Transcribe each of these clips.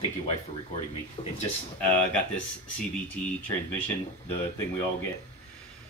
thank you, wife, for recording me. It just uh, got this CVT transmission, the thing we all get.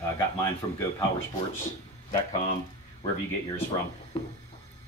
Uh, got mine from GoPowerSports.com, wherever you get yours from.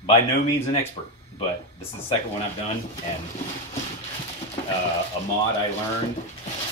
By no means an expert, but this is the second one I've done, and uh, a mod I learned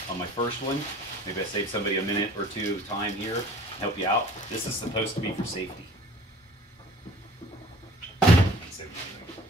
on my first one. Maybe I saved somebody a minute or two of time here, help you out. This is supposed to be for safety.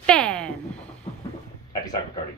Fan. Happy cyclekarting.